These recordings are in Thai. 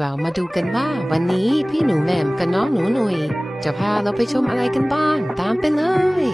เรามาดูกันว่าวันนี้พี่หนูแหม่มกับน้องหนูหนุยจะพาเราไปชมอะไรกันบ้างตามไปเลย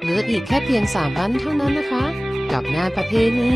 เหลืออีกแค่เพียงสามวันเท่านั้นนะคะ กับงานประเพณี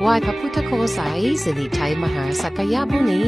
ไหว้พระพุทธโคสายสิริชัยมหาสักยมุนี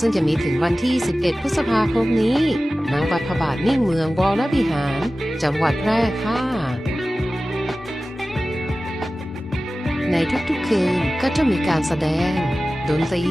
ซึ่งจะมีถึงวันที่ 11 พฤษภาคมนี้ณวัดพระบาทนิ่งเมืองวรวิหาร จังหวัดแพร่ค่ะ ในทุกๆคืนก็จะมีการแสดง ดนตรี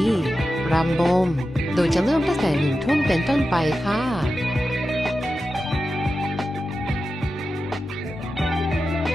รำบม โดยจะเริ่มตั้งแต่หนึ่งทุ่มเป็นต้นไปค่ะ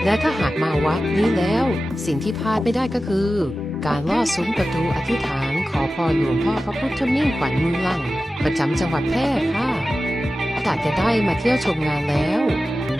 และถ้าหากมาวัดนี้แล้ว สิ่งที่พลาดไม่ได้ก็คือ การลอดซุ้มประตูอธิษฐานขอพรหลวงพ่อพระพุทธมิ่งขวัญเมืองประจำจังหวัดแพร่ค่ะกาจะได้มาเที่ยวชมงานแล้ว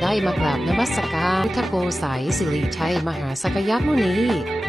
ได้มากราบนมัสการพุทธโกสายสิริชัยมหาสักยมุนี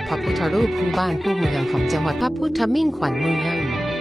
พระพุทธรูปคู่บ้านคู่เมืองของจังหวัดพระพุทธมิ่งขวัญเมือง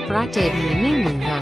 พระเจดีย์มิ่งเมือง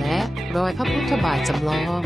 และรอยพระพุทธบาทจำลอง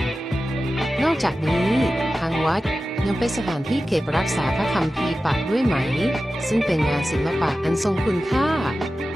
นอกจากนี้ทางวัดยังเป็นสถานที่เก็บรักษาพระคัมภีร์ปักด้วยไหม ซึ่งเป็นงานศิลปะอันทรงคุณค่า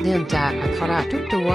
เนื่องจากอักขระทุกตัว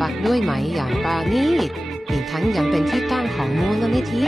ปักด้วยไหมอย่างปราณีต ทั้งยังเป็นที่ตั้งของมูลนิธิ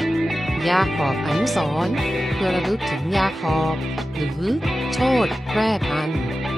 ยาขอบอนุสรเพื่อระลึกถึงยาขอบ หรือโชดแพร่พัน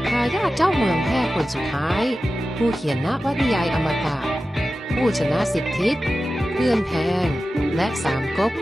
ทายาทเจ้าเมืองแพร่คนสุดท้าย ผู้เขียนนวนิยายอมตะผู้ชนะสิบทิศเพื่อนแพง และสามก๊ก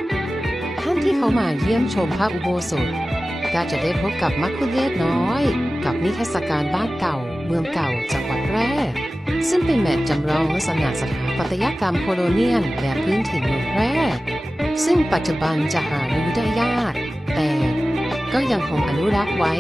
ท่านที่เขามาเยี่ยมชมพระอุโบสถก็จะได้พบกับมัคคุเทศน้อย กับนิทรรศการบ้านเก่า เมืองเก่าจังหวัดแพร่ซึ่งเป็นแบบจำลองลักษณะสถาปัตยกรรมโคโลเนียนแบบพื้นถิ่นเมืองแพร่ซึ่งปัจจุบันจะหาดูได้ยาก แต่ก็ยังคงอนุรักษ์ไว้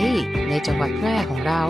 ในจังหวัดแพร่ของเรา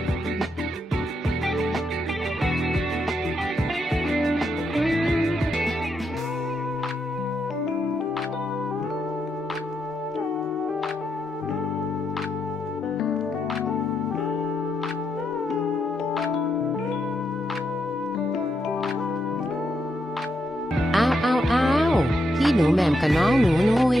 นูแหม่มกับน้องหนูนุย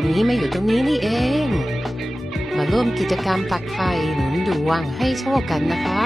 หนีมาอยู่ตรงนี้นี่เอง มาร่วมกิจกรรมปักไฟหนุนดวงให้โชคกันนะคะ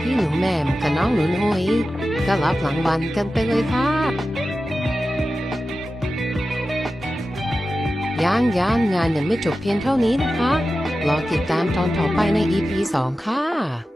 พี่หนูแหม่มกับน้องหนูนุยก็รับรางวัลกันไปเลยค่ะย่างย่างงานยังไม่จบเพียงเท่านี้นะคะ รอติดตามตอนต่อไปใน EP 2 ค่ะ